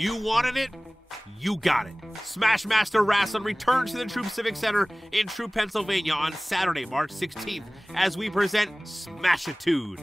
You wanted it? You got it. Smash Master Wrestling returns to the Throop Civic Center in Throop, Pennsylvania on Saturday, March 16th as we present Smashitude.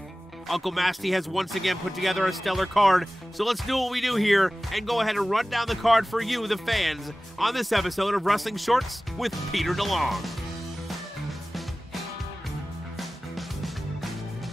Uncle Masty has once again put together a stellar card, so let's do what we do here and go ahead and run down the card for you, the fans, on this episode of Wrestling Shorts with Peter DeLonge.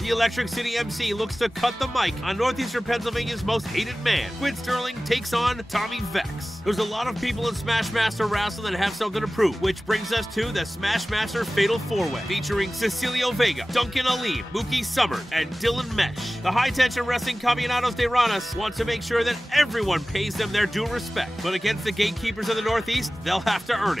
The Electric City MC looks to cut the mic on Northeastern Pennsylvania's most hated man. Quinn Sterling takes on Tommy Vex. There's a lot of people in Smash Master Wrestling that have something to prove, which brings us to the Smash Master Fatal 4-Way, featuring Cecilio Vega, Duncan Alim, Mookie Summers, and Dylan Mesh. The High Tension Wrestling Campeonatos de Ranas want to make sure that everyone pays them their due respect, but against the gatekeepers of the Northeast, they'll have to earn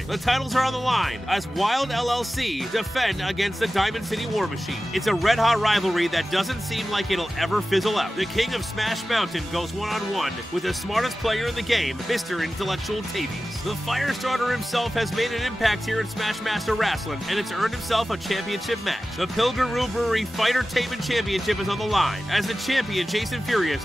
it. The titles are on the line as Wild LLC defend against the Diamond City War Machine. It's a red-hot rivalry that doesn't seem like it'll ever fizzle out. The king of Smash Mountain goes one-on-one with the smartest player in the game, Mr. Intellectual Tavius. The Firestarter himself has made an impact here in Smash Master Wrestling, and it's earned himself a championship match. The Pilgaroo Brewery Fighter Tainment Championship is on the line, as the champion Jason Furious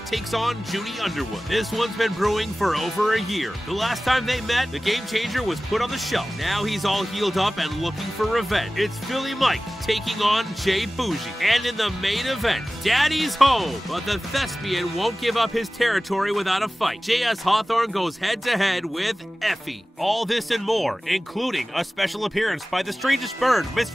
takes on Junie Underwood. This one's been brewing for over a year. The last time they met, the Game Changer was put on the shelf. Now he's all healed up and looking for revenge. It's Philly Mike taking on Jay Bougie. And in the main event, Daddy's home. But the thespian won't give up his territory without a fight. J.S. Hawthorne goes head to head with EFFY. All this and more, including a special appearance by the strangest bird, Miss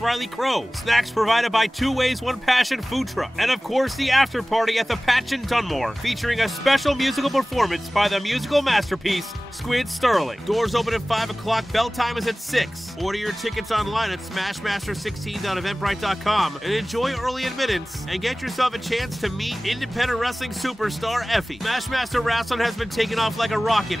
Riley Crow. Snacks provided by Two Ways One Passion Food Truck. And of course, the after party at the Patch in Dunmore, featuring a special musical performance by the musical masterpiece, Squid Sterling. Doors open at 5 o'clock, bell time is at 6. Order your tickets online at smashmaster16.eventbrite.com and enjoy early admittance and get yourself a chance to meet independent wrestling superstar EFFY. Smashmaster Wrestling has been taking off like a rocket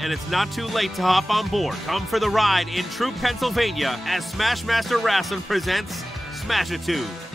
and it's not too late to hop on board. Come for the ride in Throop, Pennsylvania as Smashmaster Wrestling presents Smashitude.